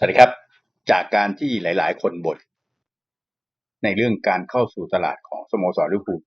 สวัสดีครับ จากการที่หลาย ๆ คนบ่นในเรื่องการเข้าสู่ตลาดของสโมสรลิเวอร์พูล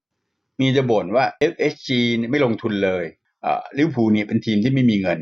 มีจะบ่นว่า FSG เนี่ยไม่ลงทุนเลยเอ่อลิเวอร์พูลเนี่ยเป็นทีมที่ไม่มีเงิน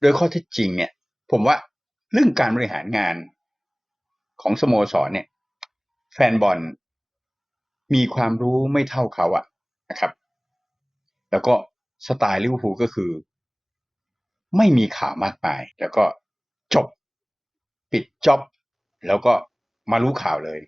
โดยข้อเท็จจริงเนี่ย ผมว่าเรื่องการบริหารงานของสโมสรเนี่ย แฟนบอลมีความรู้ไม่เท่าเขาอะนะครับ แล้วก็สไตล์ลิเวอร์พูลก็คือ ไม่มีข่าวมากมาย แล้วก็จบ ปิดจ็อบแล้วก็มารู้ข่าวเลย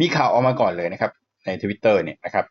มีข่าวออกมาก่อนเลยนะครับ ในทวิตเตอร์เนี่ยนะครับ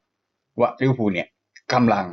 ว่าลิเวอร์พูลเนี่ยกำลัง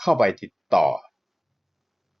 เข้าไปติดต่อ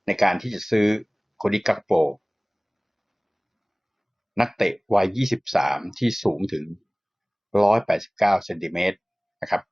ในการที่จะซื้อโคดิกักโป นักเตะวัย 23 ที่สูงถึง 189เซนติเมตรนะครับ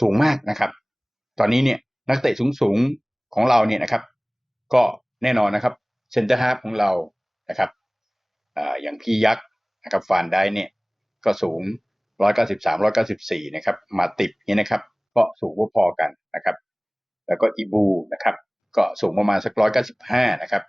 สูงมากนะครับ ตอนนี้เนี่ยนักเตะสูงสูงของเราเนี่ยนะครับ ก็แน่นอนนะครับเซนเตอร์ฮาฟของเรานะครับ อย่างพี่ยักษ์นะครับฟานได้เนี่ยก็สูง 193 194 นะครับ มาติบนี้นะครับ ก็สูงพอๆกันนะครับ แล้วก็อีบูนะครับ ก็สูงประมาณสัก 195 นะครับ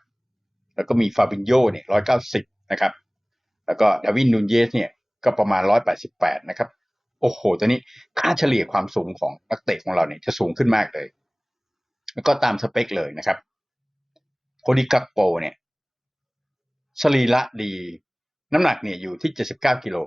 แล้วก็มีฟาบินโยเนี่ย 190 นะครับ แล้วก็ดาวินนูนเยสเนี่ยก็ประมาณ 188 นะครับ โอ้โห ตอนนี้ค่าเฉลี่ยความสูงของนักเตะของเราเนี่ยจะสูงขึ้นมากเลย แล้วก็ตามสเปคเลยนะครับ โคดิกักโปเนี่ย สรีระดี น้ำหนักเนี่ยอยู่ที่ 79กิโล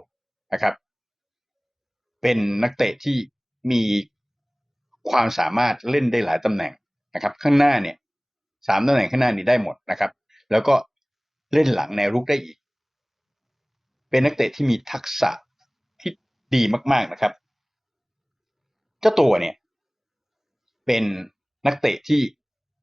นะครับ เป็นนักเตะที่มีความสามารถเล่นได้หลายตำแหน่งนะครับ ข้างหน้าเนี่ยสามตำแหน่งข้างหน้านี้ได้หมดนะครับ แล้วก็เล่นหลังแนวรุกได้อีก เป็นนักเตะที่มีทักษะที่ดีมากๆนะครับ เจ้าตัวเนี่ย เป็นนักเตะที่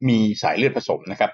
มีสายเลือดผสมนะครับ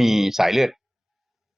มีสายเลือด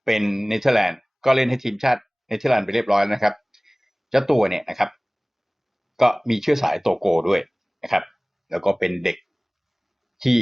เป็นเนเธอร์แลนด์ก็เล่นให้ทีมชาติเนเธอร์แลนด์ไปเรียบร้อยแล้วนะครับ เจ้าตัวเนี่ยนะครับ ก็มีเชื้อสายโตโกด้วยนะครับ แล้วก็เป็นเด็กที่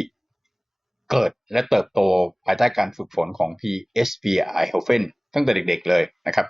เกิดและเติบโตภายใต้การฝึกฝนของ PSV Eindhoven ตั้งแต่เด็กๆเลยนะครับ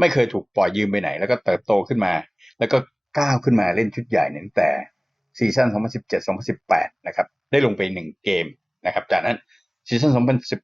ไม่เคยถูกปล่อยยืมไปไหน แล้วก็เติบโตขึ้นมา แล้วก็ก้าวขึ้นมาเล่นชุดใหญ่เนี่ยตั้งแต่ซีซั่น 2017-2018 นะครับ ได้ลงไปหนึ่งเกมนะครับ จากนั้น ซีซั่น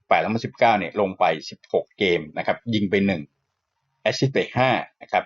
2018-2019เนี่ยลงไป 16 เกมนะครับ ยิงไป 1 แอสซิสต์ไป5นะครับ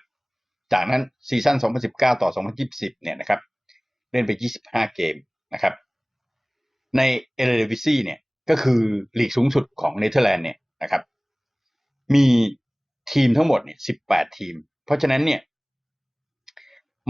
จากนั้นซีซั่น2019 ต่อ 2020 เนี่ยนะครับ เล่นไป 25 เกมนะครับ ในเอเลเดวิซีเนี่ยก็คือลีกสูงสุดของเนเธอร์แลนด์เนี่ยนะครับ มีทีมทั้งหมดเนี่ย 18 ทีม เพราะฉะนั้นเนี่ย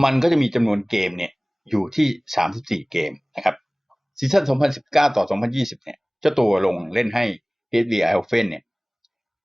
มันก็จะมีจำนวนเกมเนี่ยอยู่ที่ 34 เกมนะครับซีซั่น2019 ต่อ 2020 เนี่ย เจ้าตัวลงเล่นให้ PSV Eindhoven เนี่ย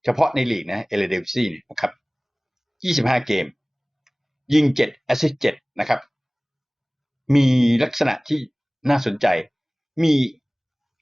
เฉพาะในลีกนะเอเลเดวิซีเนี่ยนะครับ 25 เกม ยิง7แอสซิสต์7นะครับ มีลักษณะที่น่าสนใจ มี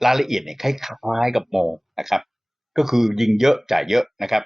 รายละเอียดเนี่ยคล้ายๆกับโมนะครับ ก็คือยิงเยอะจ่ายเยอะนะครับ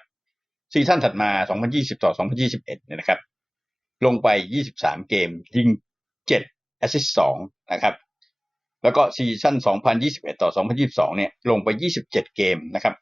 ซีซั่นถัดมา 2020 ต่อ 2021 เนี่ยนะครับ ลงไป 23 เกม ยิง 7 แอสซิสต์ 2 นะครับ แล้วก็ซีซั่น2021 ต่อ 2022 เนี่ย ลงไป 27 เกมนะครับ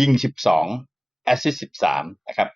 ยิง 12 แอสซิสต์13 นะครับ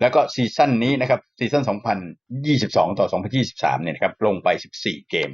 แล้วก็ซีซั่นนี้นะครับซีซั่น2022 ต่อ 2023 เนี่ยนะครับ ลงไป 14 เกม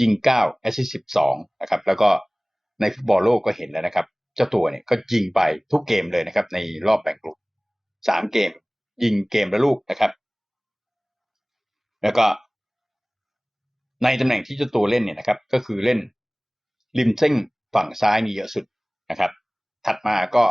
ยิง 9 แอสซิสต์12 นะครับ แล้วก็ในฟุตบอลโลกก็เห็นแล้วนะครับ เจ้าตัวเนี่ยก็ยิงไปทุกเกมเลยนะครับ ในรอบแบ่งกลุ่ม 3 เกม ยิงเกมละลูกนะครับ แล้วก็ ในตำแหน่งที่เจ้าตัวเล่นเนี่ยนะครับก็คือเล่นริมเส้นฝั่งซ้ายนี่เยอะสุดนะครับ ถัดมาก็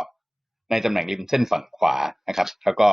ในตำแหน่งริมเส้นฝั่งขวานะครับ แล้วก็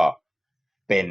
เป็น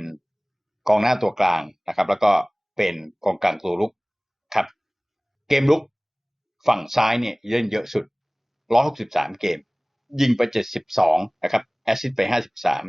กองหน้าตัวกลางนะครับ แล้วก็เป็นกองกลางตัวลุกครับ เกมลุกฝั่งซ้ายเนี่ยเล่นเยอะสุด 163 เกม ยิงไป 72 นะครับ แอสซิสต์ไป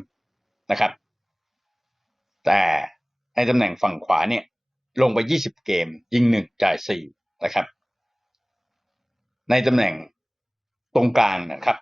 53 นะครับ แต่ในตำแหน่งฝั่งขวาเนี่ย ลงไป 20 เกม ยิง 1 จ่าย 4 นะครับ ในตำแหน่งตรงกลางนะครับ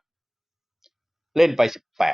เล่นไป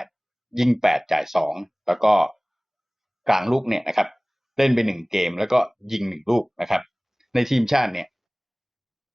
18 ยิง 8 จ่าย 2 แล้วก็กลางลูกเนี่ยนะครับ เล่นไป 1 เกมแล้วก็ยิง 1 ลูกนะครับ ในทีมชาติเนี่ย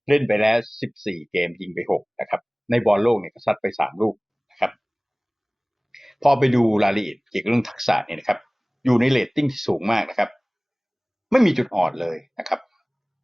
เล่นไปแล้ว 14 เกมยิงไป 6 นะครับ ในบอลโลกเนี่ยก็ซัดไป 3 ลูกนะครับ พอไปดูรายละเอียดเกี่ยวกับเรื่องทักษะเนี่ยนะครับ อยู่ในเรตติ้งที่สูงมากนะครับ ไม่มีจุดอ่อนเลยนะครับ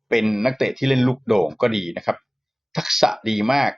เป็นนักเตะที่เล่นลูกโด่งก็ดีนะครับ ทักษะดีมาก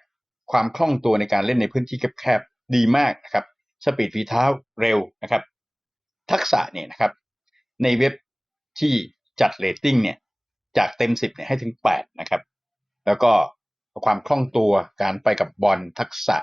ความคล่องตัวในการเล่นในพื้นที่แคบๆดีมากนะครับ สปีดฝีเท้าเร็วนะครับ ทักษะเนี่ยนะครับ ในเว็บที่จัดเรตติ้งเนี่ยจากเต็มสิบเนี่ยให้ถึงแปดนะครับ แล้วก็ความคล่องตัวการไปกับบอลทักษะ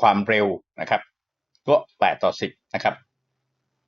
ความเร็วนะครับ ก็แปดต่อสิบนะครับ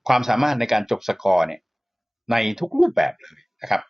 ความสามารถในการจบสกอร์เนี่ย ในทุกรูปแบบเลยนะครับ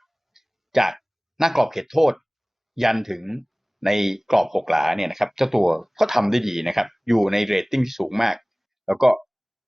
จากหน้ากรอบเขตโทษ ยันถึงในกรอบหกหลาเนี่ยนะครับเจ้าตัวก็ทำได้ดีนะครับ อยู่ในเรตติ้งที่สูงมาก แล้วก็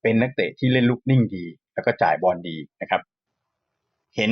เป็นนักเตะที่เล่นลูกนิ่งดี แล้วก็จ่ายบอลดีนะครับ เห็น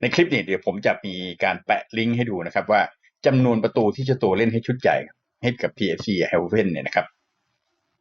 ในคลิปเนี่ยเดี๋ยวผมจะมีการแปะลิงก์ให้ดูนะครับ ว่าจำนวนประตูที่เจ้าตัวเล่นให้ชุดใหญ่ให้กับ PFC เฮลเวนเนี่ยนะครับ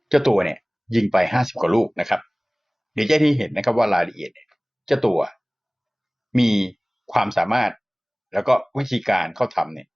เจ้าตัวเนี่ยยิงไปห้าสิบกว่าลูกนะครับ เดี๋ยวจะได้เห็นนะครับว่ารายละเอียดเนี่ยเจ้าตัว มีความสามารถแล้วก็วิธีการเข้าทำเนี่ย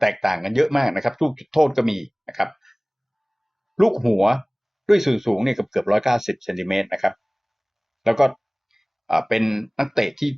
แตกต่างกันเยอะมากนะครับลูกจุดโทษก็มีนะครับ ลูกหัวด้วยส่วนสูงเนี่ยเกือบเกือบร้อยเก้าสิบเซนติเมตรนะครับ แล้วก็เป็นนักเตะที่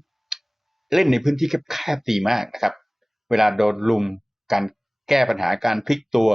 เล่นในพื้นที่แคบๆดีมากนะครับ เวลาโดนลุมการแก้ปัญหาการพลิกตัว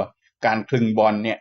การคลึงบอลเนี่ย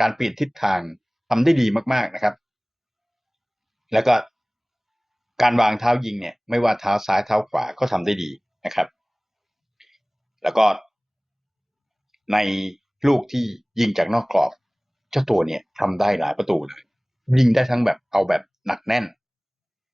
การเปลี่ยนทิศทางทำได้ดีมากๆนะครับ แล้วก็ การวางเท้ายิงเนี่ยไม่ว่าเท้าซ้ายเท้าขวาก็ทำได้ดีนะครับ แล้วก็ในลูกที่ยิงจากนอกกรอบ เจ้าตัวเนี่ยทำได้หลายประตูเลย ยิงได้ทั้งแบบเอาแบบหนักแน่น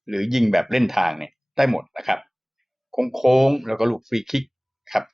หรือยิงแบบเล่นทางเนี่ยได้หมดนะครับ โค้งๆแล้วก็ลูกฟรีคิกครับ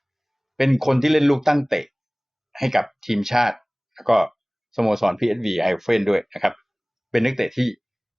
เป็นคนที่เล่นลูกตั้งเตะให้กับทีมชาติ แล้วก็สโมสร PSV ไอเฟนด้วยนะครับ เป็นนักเตะที่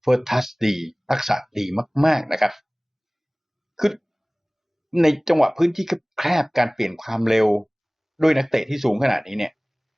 เฟิร์ทัชดี ทักษะดีมาก ๆนะครับ คือในจังหวะพื้นที่แคบการเปลี่ยนความเร็วด้วยนักเตะที่สูงขนาดนี้เนี่ย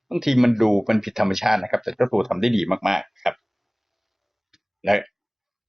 บางทีมันดูมันผิดธรรมชาตินะครับ แต่เจ้าตัวทำได้ดีมากๆครับ และ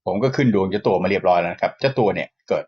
ผมก็ขึ้นดวงเจ้าตัวมาเรียบร้อยแล้วนะครับ เจ้าตัวเนี่ยเกิด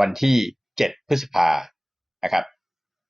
วันที่เจ็ดพฤษภานะครับ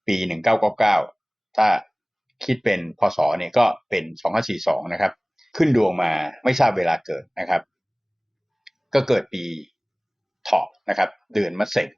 ปีหนึ่งเก้าเก้าเก้าถ้าคิดเป็นพศเนี่ยก็เป็นสองห้าสี่สองนะครับ ขึ้นดวงมาไม่ทราบเวลาเกิดนะครับ ก็เกิดปีถอกนะครับ เดือนมะเสง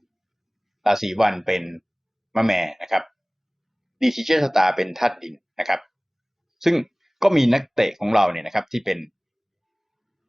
ราศีวันเป็นมะแม่นะครับดีทีเจสตาเป็นธาตุดินนะครับ ซึ่งก็มีนักเตะของเราเนี่ยนะครับ ที่เป็น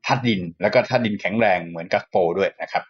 ธาตุดินแล้วก็ธาตุดินแข็งแรงเหมือนกักโปด้วยนะครับ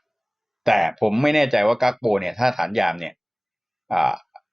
แต่ผมไม่แน่ใจว่ากักโปเนี่ยถ้าฐานยามเนี่ย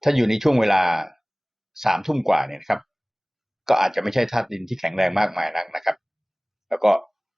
ถ้าอยู่ในช่วงเวลาสามทุ่มกว่าเนี่ยนะครับ ก็อาจจะไม่ใช่ธาตุดินที่แข็งแรงมากมายนักนะครับ แล้วก็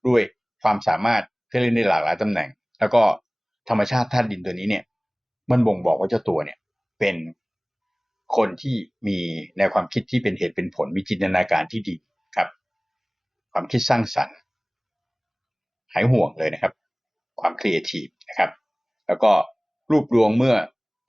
ด้วยความสามารถที่เล่นได้หลากหลายตำแหน่ง แล้วก็ธรรมชาติธาตุดินตัวนี้เนี่ย มันบ่งบอกว่าเจ้าตัวเนี่ย เป็นคนที่มีแนวความคิดที่เป็นเหตุเป็นผลมีจินตนาการที่ดีครับ ความคิดสร้างสรรค์หายห่วงเลยนะครับ ความครีเอทีฟนะครับ แล้วก็รูปรวงเมื่อ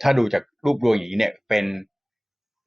ถ้าดูจากรูปรวงอย่างนี้เนี่ย เป็น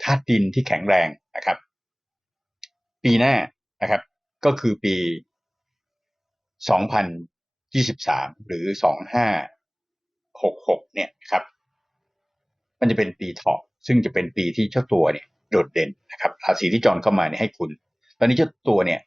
ธาตุดินที่แข็งแรงนะครับ ปีหน้านะครับ ก็คือปี 2023 หรือ 2566 เนี่ยครับ มันจะเป็นปีถอกซึ่งจะเป็นปีที่เจ้าตัวเนี่ยโดดเด่นนะครับราศีที่จรเข้ามาเนี่ยให้คุณ ตอนนี้เจ้าตัวเนี่ย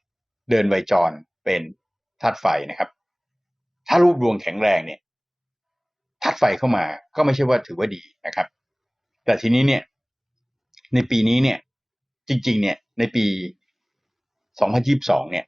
เดินไวจรเป็นธาตุไฟนะครับ ถ้ารูปดวงแข็งแรงเนี่ยธาตุไฟเข้ามาก็ไม่ใช่ว่าถือว่าดีนะครับ แต่ทีนี้เนี่ย ในปีนี้เนี่ย จริง ๆ เนี่ย ในปี 2022 เนี่ย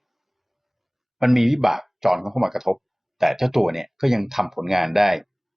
มันมีวิบากจรเข้ามากระทบ แต่เจ้าตัวเนี่ยก็ยังทำผลงานได้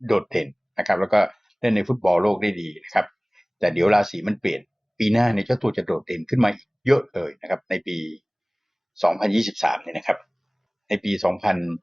โดดเด่นนะครับ แล้วก็เล่นในฟุตบอลโลกได้ดีนะครับ แต่เดี๋ยวราศีมันเปลี่ยน ปีหน้าเนี่ยเจ้าตัวจะโดดเด่นขึ้นมาอีกเยอะเลยนะครับ ในปี 2023 เนี่ยนะครับ ในปี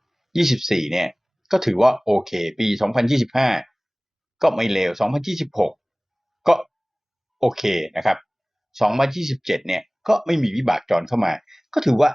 2024 เนี่ย ก็ถือว่าโอเค ปี 2025 ก็ไม่เลว 2026 ก็โอเคนะครับ 2027 เนี่ย ก็ไม่มีวิบากจรเข้ามา ก็ถือว่า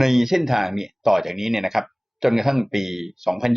ในเส้นทางเนี่ยต่อจากนี้เนี่ยนะครับ จนกระทั่งปี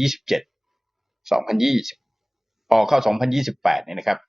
2027 2020 พอเข้า 2028 เนี่ยนะครับ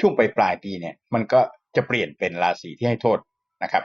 ช่วงปลายปลายปีเนี่ยมันก็จะเปลี่ยนเป็นราศีที่ให้โทษนะครับ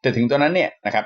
แต่ถึงตอนนั้นเนี่ยนะครับ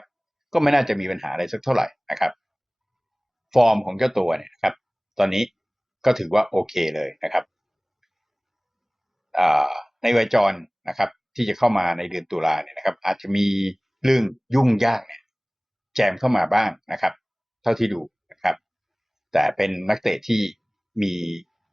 ก็ไม่น่าจะมีปัญหาอะไรสักเท่าไหร่นะครับ ฟอร์มของเจ้าตัวเนี่ยครับ ตอนนี้ก็ถือว่าโอเคเลยนะครับในวัยจรนะครับ ที่จะเข้ามาในเดือนตุลาเนี่ยนะครับ อาจจะมีเรื่องยุ่งยากเนี่ยแจมเข้ามาบ้างนะครับ เท่าที่ดูนะครับ แต่เป็นนักเตะที่มี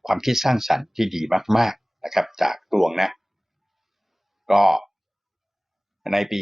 ความคิดสร้างสรรค์ที่ดีมาก ๆนะครับ จากดวงนะ ก็ในปี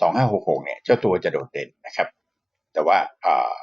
สองห้าหกหกเนี่ย เจ้าตัวจะโดดเด่นนะครับ แต่ว่าอ่า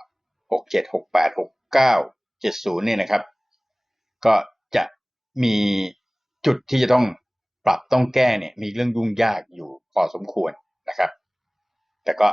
หกเจ็ดหกแปดหกเก้าเจ็ดศูนย์เนี่ยนะครับ ก็จะมีจุดที่จะต้อง ปรับต้องแก้เนี่ยมีเรื่องยุ่งยากอยู่พอสมควรนะครับ แต่ก็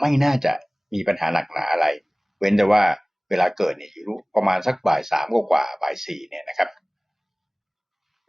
ไม่น่าจะมีปัญหาหนักหนาอะไร เว้นแต่ว่าเวลาเกิดเนี่ยอยู่ประมาณสักบ่ายสามกว่าบ่ายสี่เนี่ยนะครับ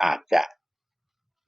อาจจะ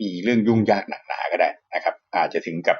มีเรื่องยุ่งยากหนักหนาก็ได้นะครับ อาจจะถึงกับ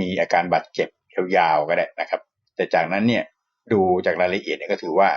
มีอาการบาดเจ็บยาวๆก็ได้นะครับ แต่จากนั้นเนี่ยดูจากรายละเอียดเนี่ยก็ถือว่า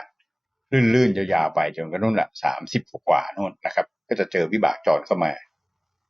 ลื่นๆยาวๆไปจนกระทั่งละสามสิบกว่านู่นนะครับ ก็จะเจอวิบากจรเข้ามา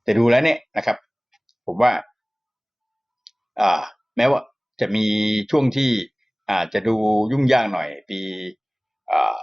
แต่ดูแล้วเนี่ยนะครับ ผมว่า อ่า แม้ว่าจะมีช่วงที่อาจจะดูยุ่งยากหน่อย ปีอ่า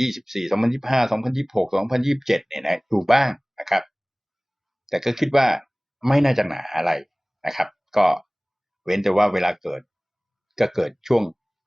2024 2025 2026 2027 เนี่ยนะดูบ้างนะครับ แต่ก็คิดว่าไม่น่าจะหนาอะไรนะครับ ก็เว้นแต่ว่าเวลาเกิด ก็เกิดช่วง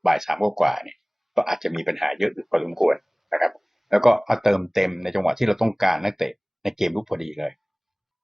บ่ายสามกว่าเนี่ยก็อาจจะมีปัญหาเยอะพอสมควรนะครับ แล้วก็มาเติมเต็มในจังหวะที่เราต้องการนักเตะในเกมลุกพอดีเลย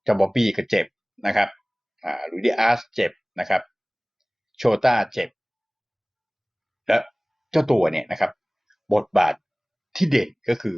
จ้าบอบบี้ก็เจ็บนะครับอ่าลุยดิอาร์สเจ็บนะครับ โชต้าเจ็บ และเจ้าตัวเนี่ยนะครับ บทบาทที่เด่นก็คือ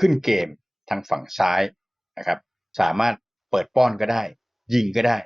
ขึ้นเกมทางฝั่งซ้ายนะครับ สามารถเปิดป้อนก็ได้ ยิงก็ได้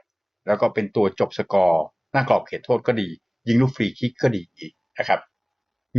แล้วก็เป็นตัวจบสกอร์หน้ากรอบเขตโทษก็ดี ยิงลูกฟรีคิกก็ดีอีกนะครับ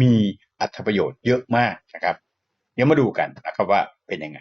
มีอัตประโยชน์เยอะมากนะครับ เดี๋ยวมาดูกันนะครับว่าเป็นยังไง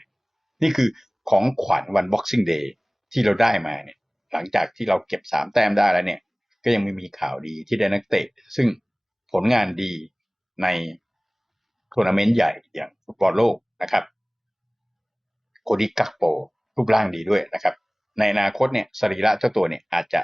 นี่คือ ของขวัญวัน Boxing Day ที่เราได้มาเนี่ย หลังจากที่เราเก็บสามแต้มได้แล้วเนี่ย ก็ยังไม่มีข่าวดีที่ได้นักเตะ ซึ่งผลงานดีในทัวร์นาเมนต์ใหญ่อย่างฟุตบอลโลกนะครับ โคดิกักโปรูปร่างดีด้วยนะครับ ในอนาคตเนี่ยสรีระเจ้าตัวเนี่ยอาจจะ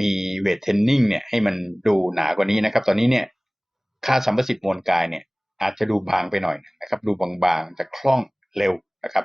มีเวทเทรนนิ่งเนี่ยให้มันดูหนากว่านี้นะครับ ตอนนี้เนี่ยค่าสัมประสิทธิ์มวลกายเนี่ยอาจจะดูบางไปหน่อยนะครับ ดูบางๆแต่คล่องเร็วนะครับ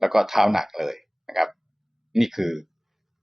แล้วก็เท้าหนักเลยนะครับ นี่คือ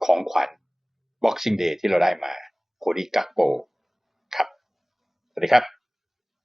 ของขวัญ Boxing Day ที่เราได้มาโคดิกักโปครับ สวัสดีครับ